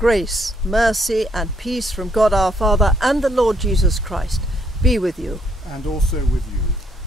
Grace, mercy, and peace from God our Father and the Lord Jesus Christ be with you. and also with you.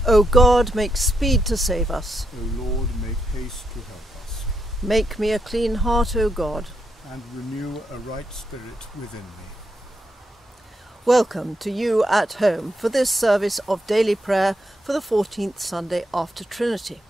O God, make speed to save us. O Lord, make haste to help us, Make me a clean heart, O God. and renew a right spirit within me. Welcome to you at home for this service of daily prayer for the 14th Sunday after Trinity.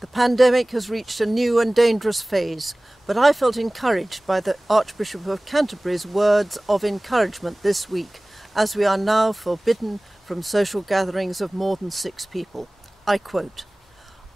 The pandemic has reached a new and dangerous phase, but I felt encouraged by the Archbishop of Canterbury's words of encouragement this week as we are now forbidden from social gatherings of more than six people. I quote,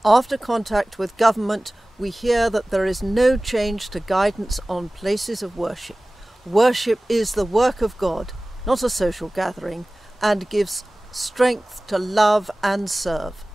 After contact with government, we hear that there is no change to guidance on places of worship. Worship is the work of God, not a social gathering, and gives strength to love and serve.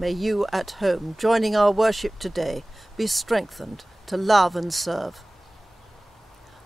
May you at home, joining our worship today, be strengthened to love and serve.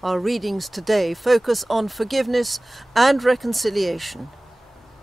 Our readings today focus on forgiveness and reconciliation.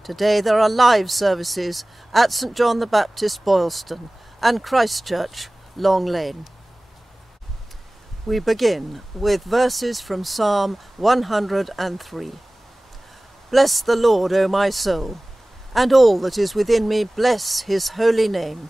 Today there are live services at St John the Baptist, Boylestone, and Christ Church, Long Lane. We begin with verses from Psalm 103. Bless the Lord, O my soul, and all that is within me, bless his holy name.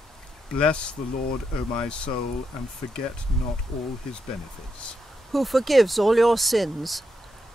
Bless the Lord, O my soul, and forget not all his benefits, who forgives all your sins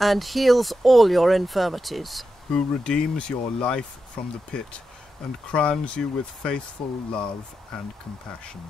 and heals all your infirmities, who redeems your life from the pit, and crowns you with faithful love and compassion,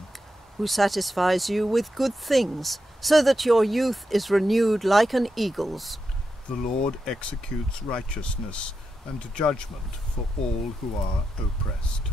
who satisfies you with good things, so that your youth is renewed like an eagle's. The Lord executes righteousness and judgment for all who are oppressed.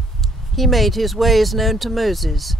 He made his ways known to Moses,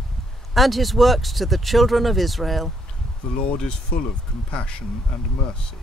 and his works to the children of Israel. The Lord is full of compassion and mercy,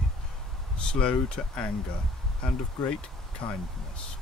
slow to anger, and of great kindness.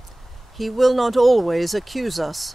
He will not always accuse us,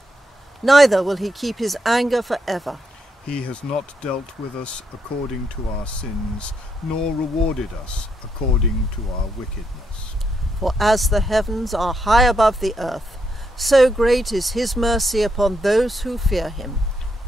neither will he keep his anger for ever. He has not dealt with us according to our sins, nor rewarded us according to our wickedness. For as the heavens are high above the earth, so great is his mercy upon those who fear him.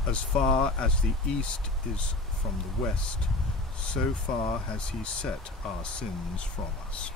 As far as the east is from the west, so far has he set our sins from us.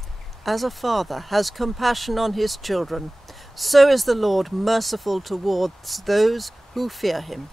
As a father has compassion on his children, so is the Lord merciful towards those who fear him.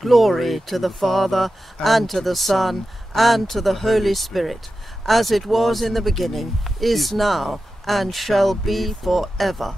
Glory to the Father, and to the Son, and to the Holy Spirit, as it was in the beginning, is now, and shall be for ever.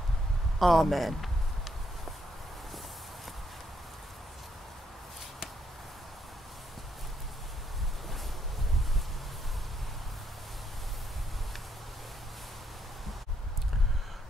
Amen.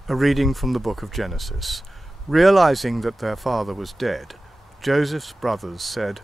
A reading from the book of Genesis. Realizing that their father was dead, Joseph's brothers said,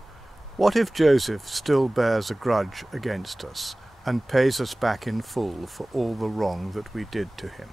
What if Joseph still bears a grudge against us and pays us back in full for all the wrong that we did to him?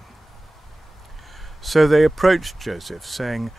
So they approached Joseph, saying,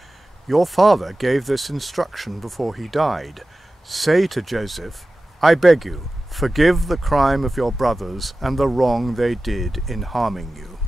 Your father gave this instruction before he died. Say to Joseph, I beg you, forgive the crime of your brothers and the wrong they did in harming you.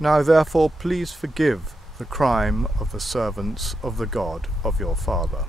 Now therefore please forgive the crime of the servants of the God of your father.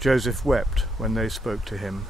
Joseph wept when they spoke to him.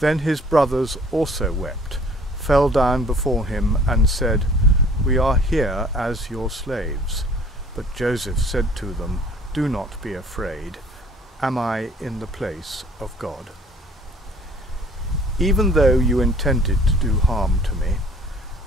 Then his brothers also wept, fell down before him, and said, We are here as your slaves. But Joseph said to them, Do not be afraid. Am I in the place of God? Even though you intended to do harm to me,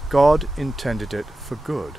God intended it for good,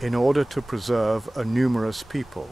in order to preserve a numerous people,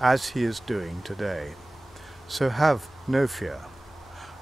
as he is doing today. So have no fear.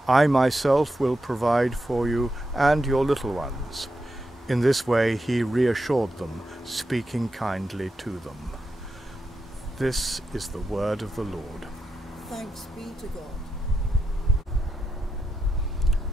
I myself will provide for you and your little ones. In this way he reassured them, speaking kindly to them. This is the word of the Lord. Thanks be to God.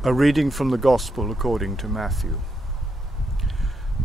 A reading from the Gospel according to Matthew.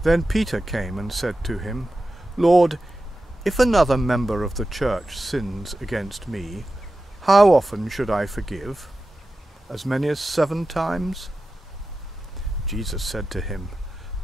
Then Peter came and said to him, Lord, if another member of the church sins against me, how often should I forgive? As many as seven times? Jesus said to him,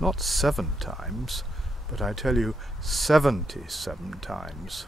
Not seven times, but I tell you, seventy-seven times.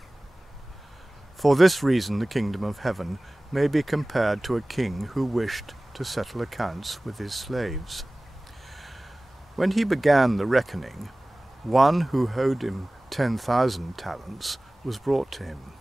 For this reason the kingdom of heaven may be compared to a king who wished to settle accounts with his slaves. When he began the reckoning, one who owed him ten thousand talents was brought to him,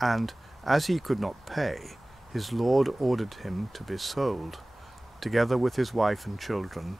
and as he could not pay, his lord ordered him to be sold, together with his wife and children,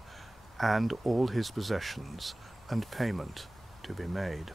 and all his possessions, and payment to be made.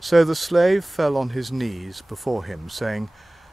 So the slave fell on his knees before him, saying,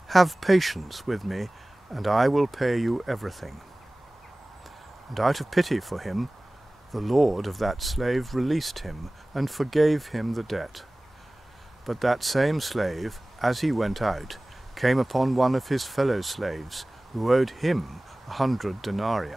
Have patience with me, and I will pay you everything. And out of pity for him, the lord of that slave released him, and forgave him the debt. But that same slave, as he went out, came upon one of his fellow slaves, who owed him a hundred denarii.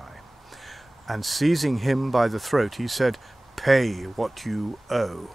And seizing him by the throat, he said, Pay what you owe.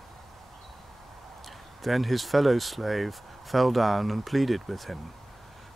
Then his fellow slave fell down and pleaded with him,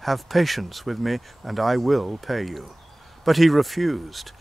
Have patience with me, and I will pay you. But he refused.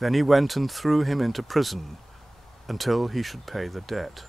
Then he went and threw him into prison until he should pay the debt.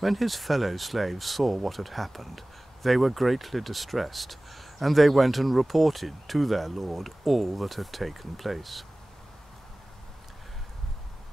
When his fellow slaves saw what had happened, they were greatly distressed, and they went and reported to their lord all that had taken place.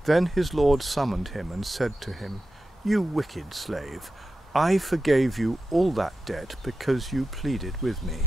Then his lord summoned him and said to him, You wicked slave, I forgave you all that debt because you pleaded with me.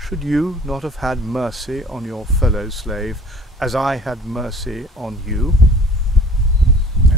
Should you not have had mercy on your fellow slave, as I had mercy on you?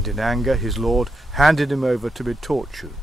And in anger his lord handed him over to be tortured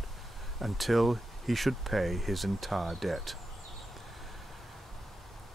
until he should pay his entire debt.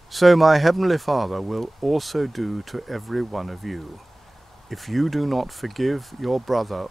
So my heavenly Father will also do to every one of you, if you do not forgive your brother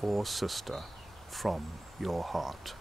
or sister from your heart.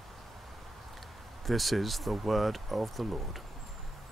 This is the word of the Lord.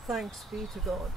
Thanks be to God.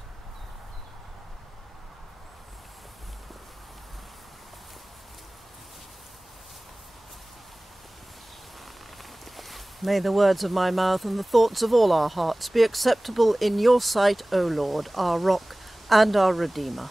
May the words of my mouth and the thoughts of all our hearts be acceptable in your sight, O Lord, our rock and our Redeemer.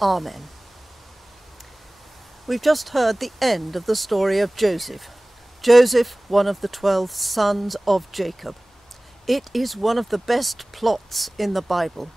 Amen. We've just heard the end of the story of Joseph. Joseph, one of the twelve sons of Jacob. It is one of the best plots in the Bible.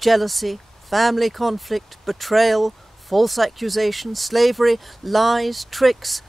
Jealousy, family conflict, betrayal, false accusation, slavery, lies, tricks,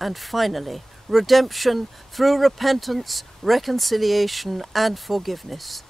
and finally, redemption through repentance, reconciliation, and forgiveness.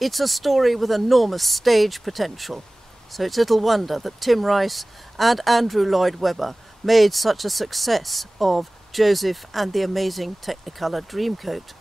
It's a story with enormous stage potential, so it's little wonder that Tim Rice and Andrew Lloyd Webber made such a success of Joseph and the amazing Technicolor Dreamcoat.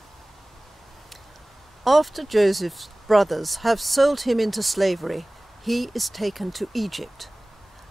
After Joseph's brothers have sold him into slavery, he is taken to Egypt.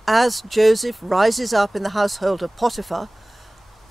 As Joseph rises up in the household of Potiphar,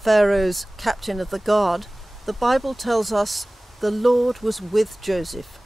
Pharaoh's captain of the guard, the Bible tells us the Lord was with Joseph.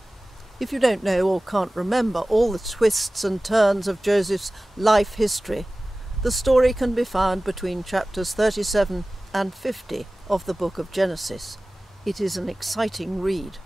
If you don't know or can't remember all the twists and turns of Joseph's life history, the story can be found between chapters 37 and 50 of the book of Genesis. It is an exciting read.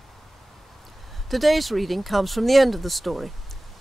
Today's reading comes from the end of the story.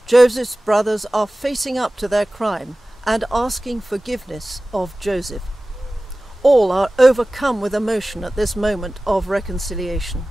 Joseph's brothers are facing up to their crime and asking forgiveness of Joseph. All are overcome with emotion at this moment of reconciliation.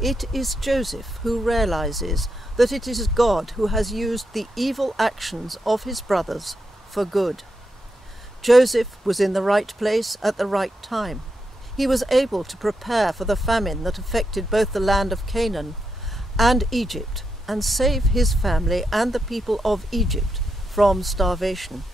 It is Joseph who realizes that it is God who has used the evil actions of his brothers for good. Joseph was in the right place at the right time. He was able to prepare for the famine that affected both the land of Canaan and Egypt and save his family and the people of Egypt from starvation.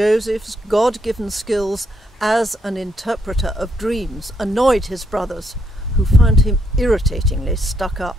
Joseph's God given skills as an interpreter of dreams annoyed his brothers, who found him irritatingly stuck up.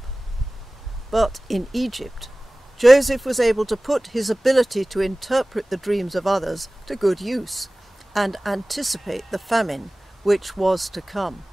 But in Egypt, Joseph was able to put his ability to interpret the dreams of others to good use and anticipate the famine which was to come.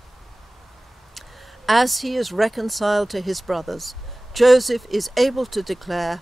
As he is reconciled to his brothers, Joseph is able to declare,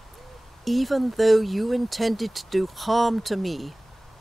Even though you intended to do harm to me,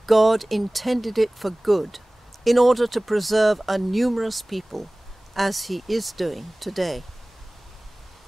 God intended it for good, in order to preserve a numerous people, as he is doing today.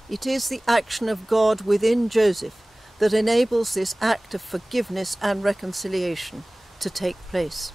It is the action of God within Joseph that enables this act of forgiveness and reconciliation to take place.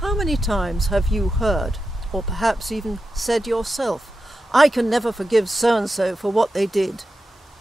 How many times have you heard, or perhaps even said yourself, I can never forgive so and so for what they did,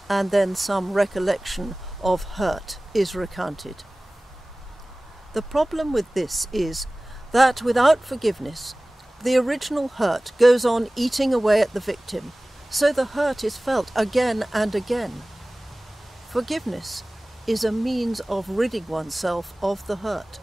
and then some recollection of hurt is recounted. The problem with this is that without forgiveness, the original hurt goes on eating away at the victim, so the hurt is felt again and again. Forgiveness is a means of ridding oneself of the hurt.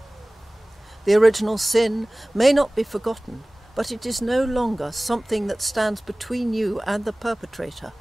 The original sin may not be forgotten, but it is no longer something that stands between you and the perpetrator,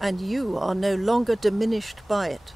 and you are no longer diminished by it.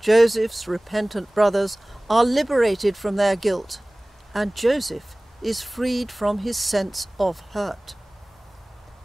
Joseph's repentant brothers are liberated from their guilt, and Joseph is freed from his sense of hurt.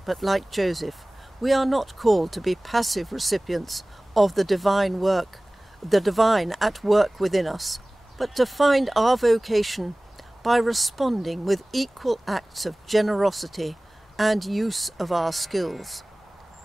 But like Joseph, we are not called to be passive recipients of the divine work, the divine at work within us, but to find our vocation by responding with equal acts of generosity and use of our skills.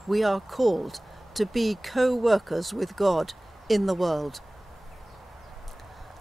We are called to be co workers with God in the world.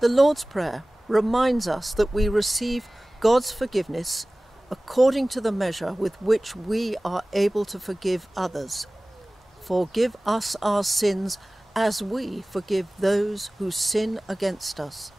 The Lord's Prayer reminds us that we receive God's forgiveness according to the measure with which we are able to forgive others. Forgive us our sins as we forgive those who sin against us.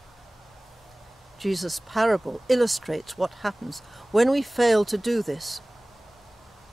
Jesus' parable illustrates what happens when we fail to do this.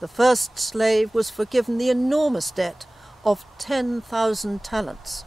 The first slave was forgiven the enormous debt of 10,000 talents.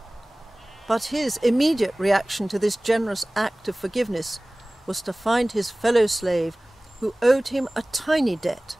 But his immediate reaction to this generous act of forgiveness was to find his fellow slave who owed him a tiny debt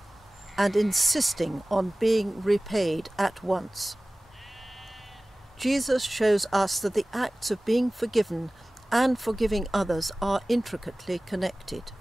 and insisting on being repaid at once. Jesus shows us that the acts of being forgiven and forgiving others are intricately connected.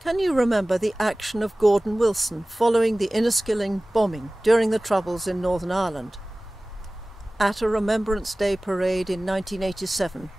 Can you remember the action of Gordon Wilson following the Enniskillen bombing during the Troubles in Northern Ireland? At a Remembrance Day parade in 1987,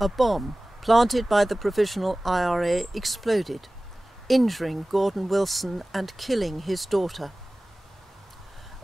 a bomb planted by the Provisional IRA exploded injuring Gordon Wilson and killing his daughter.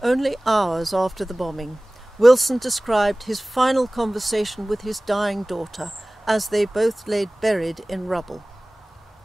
Only hours after the bombing, Wilson described his final conversation with his dying daughter as they both lay buried in rubble.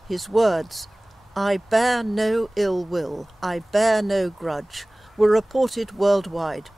His words, I bear no ill will, I bear no grudge, were reported worldwide.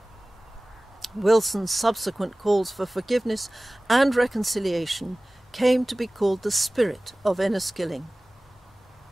Wilson's subsequent calls for forgiveness and reconciliation came to be called the spirit of Enniskillen.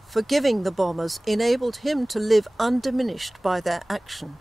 Forgiving the bombers enabled him to live undiminished by their action,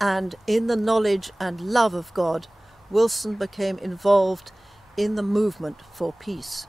and in the knowledge and love of God, Wilson became involved in the movement for peace.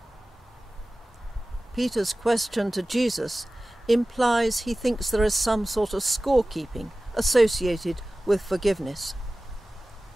Peter's question to Jesus implies he thinks there is some sort of scorekeeping associated with forgiveness.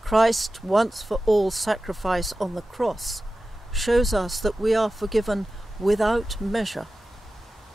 Christ's once for all sacrifice on the cross shows us that we are forgiven without measure.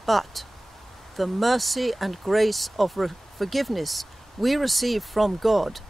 But the mercy and grace of re- forgiveness we receive from God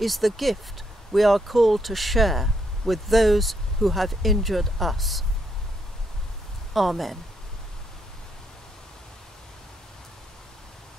is the gift we are called to share with those who have injured us. Amen.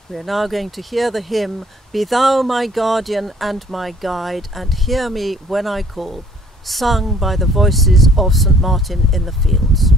We are now going to hear the hymn, Be Thou my guardian and my guide, and hear me when I call, sung by the voices of St. Martin in the Fields.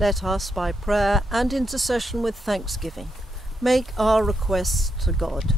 Let us, by prayer and intercession with thanksgiving, make our requests to God.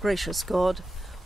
Gracious God,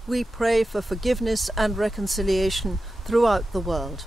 we pray for forgiveness and reconciliation throughout the world.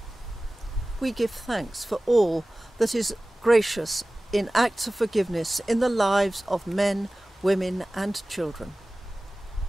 We give thanks for all that is gracious in acts of forgiveness in the lives of men, women, and children.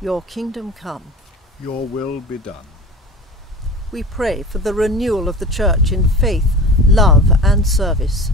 Your kingdom come. Your will be done. We pray for the renewal of the Church in faith, love, and service,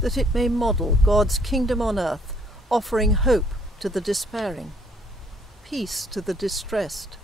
that it may model God's kingdom on earth, offering hope to the despairing, peace to the distressed,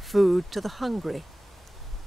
food to the hungry,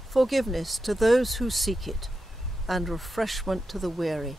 forgiveness to those who seek it, and refreshment to the weary.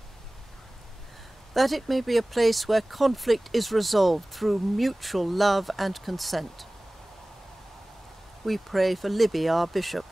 That it may be a place where conflict is resolved through mutual love and consent. We pray for Libby, our bishop,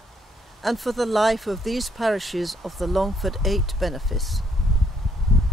and for the life of these parishes of the Longford Eight benefice.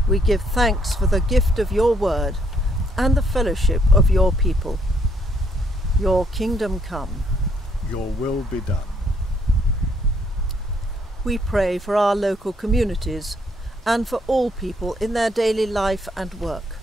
We give thanks for the gift of your word and the fellowship of your people. Your kingdom come. Your will be done. We pray for our local communities and for all people in their daily life and work.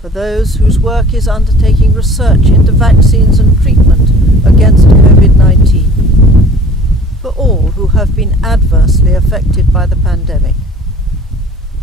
For those whose work is undertaking research into vaccines and treatment against COVID 19. For all who have been adversely affected by the pandemic.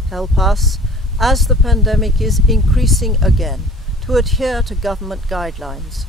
Help us, as the pandemic is increasing again, to adhere to government guidelines.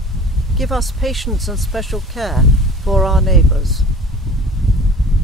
Give us patience and special care for our neighbours.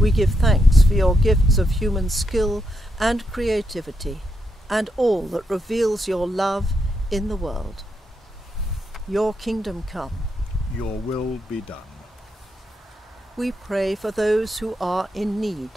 We give thanks for your gifts of human skill and creativity, and all that reveals your love in the world. Your kingdom come. Your will be done. We pray for those who are in need,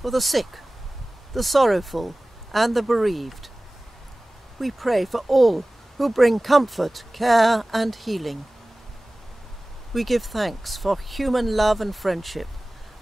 for the sick, the sorrowful, and the bereaved. We pray for all who bring comfort, care, and healing. We give thanks for human love and friendship,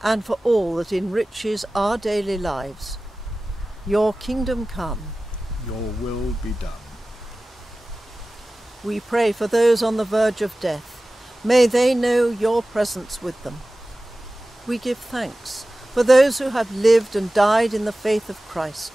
and for all that enriches our daily lives. Your kingdom come. Your will be done. We pray for those on the verge of death. May they know your presence with them. We give thanks for those who have lived and died in the faith of Christ.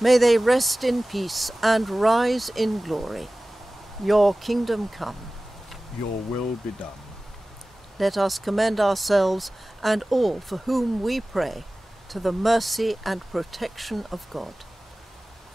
May they rest in peace and rise in glory. Your kingdom come. Your will be done. Let us commend ourselves and all for whom we pray to the mercy and protection of God.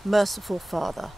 Merciful Father,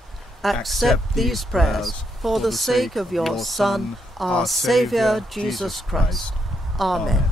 accept these prayers for the sake of your Son, our Saviour, Jesus Christ. Amen.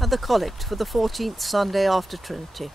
And the Collect for the 14th Sunday after Trinity.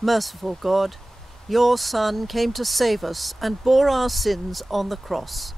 Merciful God, your Son came to save us and bore our sins on the cross.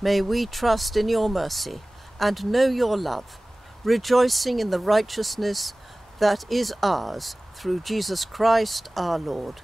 May we trust in your mercy and know your love, rejoicing in the righteousness that is ours through Jesus Christ our Lord.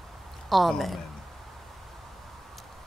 Amen. Amen.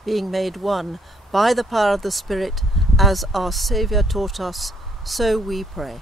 Being made one by the power of the Spirit, as our Saviour taught us, so we pray.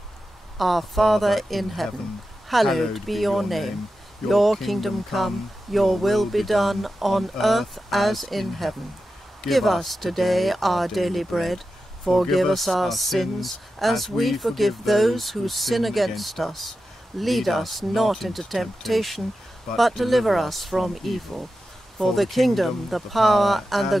Our Father, Father in heaven, hallowed be your name. Your kingdom come, your will be done on earth as in heaven. Give us today our daily bread. Forgive us our sins, as we forgive those who sin against us. Lead us not into temptation, but deliver us from evil. For the kingdom, the power, and the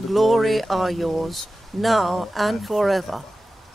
glory are yours, now and forever.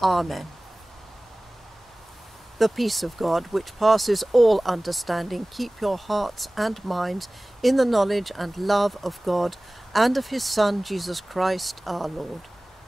Amen. The peace of God, which passes all understanding, keep your hearts and minds in the knowledge and love of God and of his Son, Jesus Christ our Lord.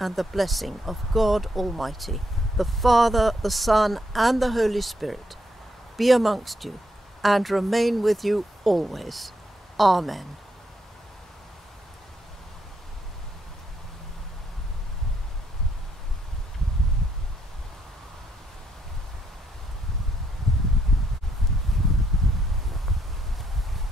And the blessing of God Almighty, the Father, the Son, and the Holy Spirit be amongst you and remain with you always. Amen.